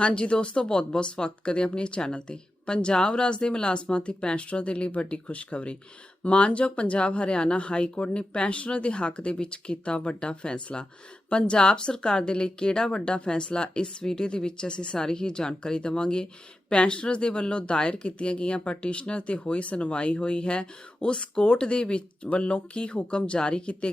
ਹਾਂਜੀ ਦੋਸਤੋ ਬਹੁਤ-ਬਹੁਤ ਸਵਾਗਤ ਕਰਦੇ ਹਾਂ ਆਪਣੇ ਚੈਨਲ ਤੇ। ਪੰਜਾਬ ਰਾਜ ਦੇ ਮੁਲਾਜ਼ਮਾਂ ਤੇ ਪੈਨਸ਼ਨਰਾਂ ਦੇ ਲਈ ਵੱਡੀ ਖੁਸ਼ਖਬਰੀ। ਮਾਨਯੋਗ ਪੰਜਾਬ ਹਰਿਆਣਾ ਹਾਈ ਕੋਰਟ ਨੇ ਪੈਨਸ਼ਨਰ ਦੇ ਹੱਕ ਦੇ ਵਿੱਚ ਕੀਤਾ ਵੱਡਾ ਫੈਸਲਾ। ਪੰਜਾਬ ਸਰਕਾਰ ਦੇ ਲਈ ਕਿਹੜਾ ਵੱਡਾ ਫੈਸਲਾ, ਇਸ ਵੀਡੀਓ ਦੇ ਵਿੱਚ ਅਸੀਂ ਸਾਰੀ ਹੀ ਜਾਣਕਾਰੀ ਦਵਾਂਗੇ। ਪੈਨਸ਼ਨਰਸ ਦੇ ਵੱਲੋਂ ਦਾਇਰ ਕੀਤੀਆਂ ਗਈਆਂ ਪਟੀਸ਼ਨਰ ਤੇ ਹੋਈ ਸੁਣਵਾਈ ਹੋਈ ਹੈ। ਉਸ ਕੋਰਟ ਦੇ ਵਿੱਚ ਵੱਲੋਂ ਕੀ ਹੁਕਮ ਜਾਰੀ ਕੀਤੇ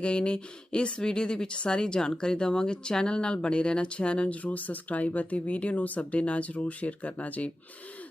ਗਏ ਨੇ, ਇਸ ਵੀਡੀਓ ਦੇ ਵਿੱਚ ਸਾਰੀ ਜਾਣਕਾਰੀ ਦਵਾਂਗੇ। ਚੈਨਲ ਨਾਲ ਬਣੇ ਰਹਿਣਾ, ਚੈਨਲ ਜਰੂਰ ਸਬਸਕ੍ਰਾਈਬ ਅਤੇ ਵੀਡੀਓ ਨੂੰ ਸਭ ਦੇ ਨਾਲ ਜਰੂਰ ਸ਼ੇਅਰ ਕਰਨਾ ਜੀ।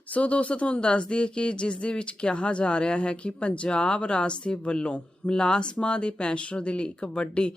ਸੋ ਦੋਸਤੋ, ਤੁਹਾਨੂੰ ਦੱਸ ਦਈਏ ਕਿ ਜਿਸ ਦੇ ਵਿੱਚ ਕਿਹਾ ਜਾ ਰਿਹਾ ਹੈ ਕਿ ਪੰਜਾਬ ਰਾਜ ਦੇ ਵੱਲੋਂ ਮੁਲਾਜ਼ਮਾਂ ਦੇ ਪੈਨਸ਼ਨਰ ਦੇ ਲਈ ਇੱਕ ਵੱਡੀ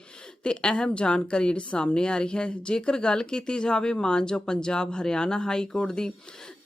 ਤੇ ਅਹਿਮ ਜਾਣਕਾਰੀ ਜਿਹੜੀ ਸਾਹਮਣੇ ਆ ਰਹੀ ਹੈ। ਜੇਕਰ ਗੱਲ ਕੀਤੀ ਜਾਵੇ ਮਾਨਯੋਗ ਪੰਜਾਬ ਹਰਿਆਣਾ ਹਾਈ ਕੋਰਟ ਦੀ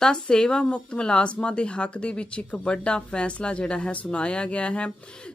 ਤਾਂ ਸੇਵਾ ਮੁਕਤ ਮੁਲਾਜ਼ਮਾਂ ਦੇ ਹੱਕ ਦੇ ਵਿੱਚ ਇੱਕ ਵੱਡਾ ਫੈਸਲਾ ਜਿਹੜਾ ਹੈ ਸੁਣਾਇਆ ਗਿਆ ਹੈ।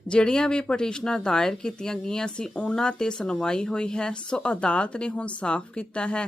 ਜਿਹੜੀਆਂ ਵੀ ਪਟੀਸ਼ਨਾਂ ਦਾਇਰ ਕੀਤੀਆਂ ਗਈਆਂ ਸੀ, ਉਹਨਾਂ ਤੇ ਸੁਣਵਾਈ ਹੋਈ ਹੈ। ਸੋ ਅਦਾਲਤ ਨੇ ਹੁਣ ਸਾਫ਼ ਕੀਤਾ ਹੈ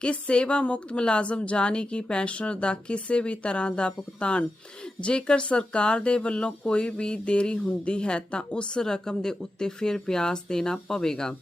ਕਿ ਸੇਵਾ ਮੁਕਤ ਮੁਲਾਜ਼ਮ ਜਾਨੀ ਕਿ ਪੈਨਸ਼ਨਰ ਦਾ ਕਿਸੇ ਵੀ ਤਰ੍ਹਾਂ ਦਾ ਭੁਗਤਾਨ, ਜੇਕਰ ਸਰਕਾਰ ਦੇ ਵੱਲੋਂ ਕੋਈ ਵੀ ਦੇਰੀ ਹੁੰਦੀ ਹੈ ਤਾਂ ਉਸ ਰਕਮ ਦੇ ਉੱਤੇ ਫਿਰ ਵਿਆਜ ਦੇਣਾ ਪਵੇਗਾ।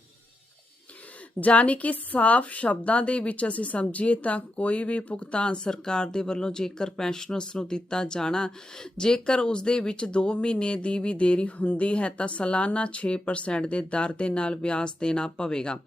ਜਾਨੀ ਕਿ ਸਾਫ਼ ਸ਼ਬਦਾਂ ਦੇ ਵਿੱਚ ਅਸੀਂ ਸਮਝੀਏ ਤਾਂ ਕੋਈ ਵੀ ਭੁਗਤਾਨ ਸਰਕਾਰ ਦੇ ਵੱਲੋਂ ਜੇਕਰ ਪੈਨਸ਼ਨਰਸ ਨੂੰ ਦਿੱਤਾ ਜਾਣਾ, ਜੇਕਰ ਉਸ ਦੇ ਵਿੱਚ 2 ਮਹੀਨੇ ਦੀ ਵੀ ਦੇਰੀ ਹੁੰਦੀ ਹੈ ਤਾਂ ਸਾਲਾਨਾ 6% ਦੇ ਦਰ ਦੇ ਨਾਲ ਵਿਆਜ ਦੇਣਾ ਪਵੇਗਾ।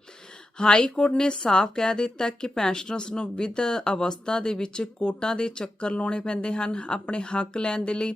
ਹਾਈ ਕੋਰਟ ਨੇ ਸਾਫ਼ ਕਹਿ ਦਿੱਤਾ ਕਿ ਪੈਨਸ਼ਨਰਸ ਨੂੰ ਵਿਧ ਅਵਸਥਾ ਦੇ ਵਿੱਚ ਕੋਟਾਂ ਦੇ ਚੱਕਰ ਲਾਉਣੇ ਪੈਂਦੇ ਹਨ, ਆਪਣੇ ਹੱਕ ਲੈਣ ਦੇ ਲਈ।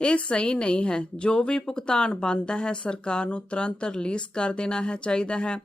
ਇਹ ਸਹੀ ਨਹੀਂ ਹੈ। ਜੋ ਵੀ ਭੁਗਤਾਨ ਬਣਦਾ ਹੈ, ਸਰਕਾਰ ਨੂੰ ਤੁਰੰਤ ਰਿਲੀਜ਼ ਕਰ ਦੇਣਾ ਹੈ, ਚਾਹੀਦਾ ਹੈ।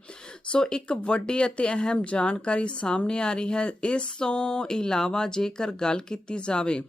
ਸੋ ਇੱਕ ਵੱਡੀ ਅਤੇ ਅਹਿਮ ਜਾਣਕਾਰੀ ਸਾਹਮਣੇ ਆ ਰਹੀ ਹੈ। ਇਸ ਤੋਂ ਇਲਾਵਾ ਜੇਕਰ ਗੱਲ ਕੀਤੀ ਜਾਵੇ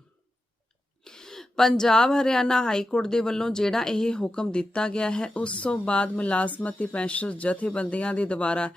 ਪੰਜਾਬ ਹਰਿਆਣਾ ਹਾਈ ਕੋਰਟ ਦੇ ਵੱਲੋਂ ਜਿਹੜਾ ਇਹ ਹੁਕਮ ਦਿੱਤਾ ਗਿਆ ਹੈ, ਉਸ ਤੋਂ ਬਾਅਦ ਮੁਲਾਜ਼ਮਤ ਤੇ ਪੈਨਸ਼ਨ ਜਥੇਬੰਦੀਆਂ ਦੇ ਦੁਆਰਾ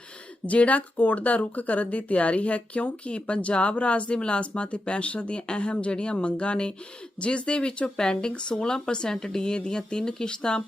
ਜਿਹੜਾ ਕੋਰਟ ਦਾ ਰੁਖ ਕਰਨ ਦੀ ਤਿਆਰੀ ਹੈ, ਕਿਉਂਕਿ ਪੰਜਾਬ ਰਾਜ ਦੇ ਮੁਲਾਜ਼ਮਾਂ ਤੇ ਪੈਨਸ਼ਨ ਦੀਆਂ ਅਹਿਮ ਜਿਹੜੀਆਂ ਮੰਗਾਂ ਨੇ, ਜਿਸ ਦੇ ਵਿੱਚੋਂ ਪੈਂਡਿੰਗ 16% ਡੀਏ ਦੀਆਂ ਤਿੰਨ ਕਿਸ਼ਤਾਂ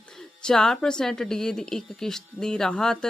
4% ਡੀਏ ਦੀ ਇੱਕ ਕਿਸ਼ਤ ਦੀ ਰਾਹਤ,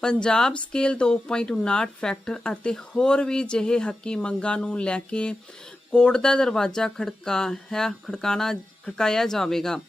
ਪੰਜਾਬ ਸਕੇਲ 2.59 ਫੈਕਟਰ ਅਤੇ ਹੋਰ ਵੀ ਜਿਹੇ ਹੱਕੀ ਮੰਗਾਂ ਨੂੰ ਲੈ ਕੇ ਕੋਟ ਦਾ ਦਰਵਾਜ਼ਾ ਖੜਕਾ ਹੈ ਖੜਕਾਣਾ ਖੜਕਾਇਆ ਜਾਵੇਗਾ।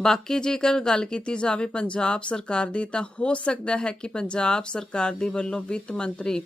ਬਾਕੀ ਜੇਕਰ ਗੱਲ ਕੀਤੀ ਜਾਵੇ ਪੰਜਾਬ ਸਰਕਾਰ ਦੀ, ਤਾਂ ਹੋ ਸਕਦਾ ਹੈ ਕਿ ਪੰਜਾਬ ਸਰਕਾਰ ਦੇ ਵੱਲੋਂ ਵਿੱਤ ਮੰਤਰੀ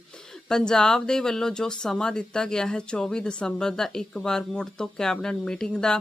ਪੰਜਾਬ ਦੇ ਵੱਲੋਂ ਜੋ ਸਮਾਂ ਦਿੱਤਾ ਗਿਆ ਹੈ 24 ਦਸੰਬਰ ਦਾ, ਇੱਕ ਵਾਰ ਮੁੜ ਤੋਂ ਕੈਬਨਿਟ ਮੀਟਿੰਗ ਦਾ,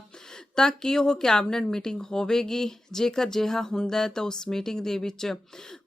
ਤਾਂ ਕੀ ਉਹ ਕੈਬਨਿਟ ਮੀਟਿੰਗ ਹੋਵੇਗੀ? ਜੇਕਰ ਜਿਹਾ ਹੁੰਦਾ ਹੈ, ਤਾਂ ਉਸ ਮੀਟਿੰਗ ਦੇ ਵਿੱਚ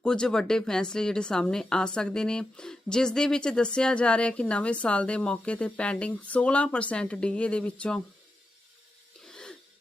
ਕੁਝ ਵੱਡੇ ਫੈਸਲੇ ਜਿਹੜੇ ਸਾਹਮਣੇ ਆ ਸਕਦੇ ਨੇ, ਜਿਸ ਦੇ ਵਿੱਚ ਦੱਸਿਆ ਜਾ ਰਿਹਾ ਕਿ ਨਵੇਂ ਸਾਲ ਦੇ ਮੌਕੇ ਤੇ ਪੈਂਡਿੰਗ 16% ਡੀਏ ਦੇ ਵਿੱਚੋਂ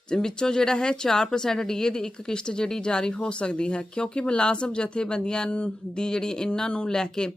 ਵਿੱਚੋਂ ਜਿਹੜਾ ਹੈ 4% ਡੀਏ ਦੀ ਇੱਕ ਕਿਸ਼ਤ ਜਿਹੜੀ ਜਾਰੀ ਹੋ ਸਕਦੀ ਹੈ, ਕਿਉਂਕਿ ਮੁਲਾਜ਼ਮ ਜਥੇਬੰਦੀਆਂ ਦੀ ਜਿਹੜੀ ਇਹਨਾਂ ਨੂੰ ਲੈ ਕੇ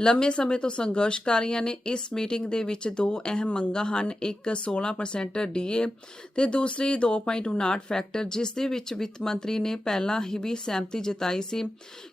ਲੰਮੇ ਸਮੇਂ ਤੋਂ ਸੰਘਰਸ਼ ਕਰ ਰਹੀਆਂ ਨੇ, ਇਸ ਮੀਟਿੰਗ ਦੇ ਵਿੱਚ ਦੋ ਅਹਿਮ ਮੰਗਾਂ ਹਨ, ਇੱਕ 16% ਡੀਏ ਤੇ ਦੂਸਰੀ 2.59 ਫੈਕਟਰ, ਜਿਸ ਦੇ ਵਿੱਚ ਵਿੱਤ ਮੰਤਰੀ ਨੇ ਪਹਿਲਾਂ ਹੀ ਵੀ ਸਹਿਮਤੀ ਜਤਾਈ ਸੀ।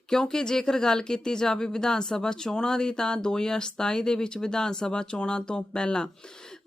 ਕਿਉਂਕਿ ਜੇਕਰ ਗੱਲ ਕੀਤੀ ਜਾਵੇ ਵਿਧਾਨ ਸਭਾ ਚੋਣਾਂ ਦੀ, ਤਾਂ 2027 ਦੇ ਵਿੱਚ ਵਿਧਾਨ ਸਭਾ ਚੋਣਾਂ ਤੋਂ ਪਹਿਲਾਂ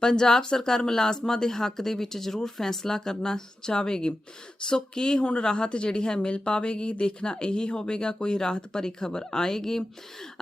ਪੰਜਾਬ ਸਰਕਾਰ ਮੁਲਾਜ਼ਮਾਂ ਦੇ ਹੱਕ ਦੇ ਵਿੱਚ ਜ਼ਰੂਰ ਫੈਸਲਾ ਕਰਨਾ ਚਾਹੇਗੀ। ਸੋ ਕੀ ਹੁਣ ਰਾਹਤ ਜਿਹੜੀ ਹੈ ਮਿਲ ਪਾਵੇਗੀ? ਦੇਖਣਾ ਇਹੀ ਹੋਵੇਗਾ, ਕੋਈ ਰਾਹਤ ਭਰੀ ਖਬਰ ਆਏਗੀ।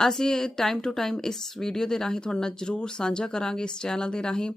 ਅਸੀਂ ਟਾਈਮ ਟੂ ਟਾਈਮ ਇਸ ਵੀਡੀਓ ਦੇ ਰਾਹੀਂ ਤੁਹਾਡੇ ਨਾਲ ਜ਼ਰੂਰ ਸਾਂਝਾ ਕਰਾਂਗੇ, ਇਸ ਚੈਨਲ ਦੇ ਰਾਹੀਂ।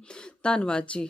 ਧੰਨਵਾਦ ਜੀ।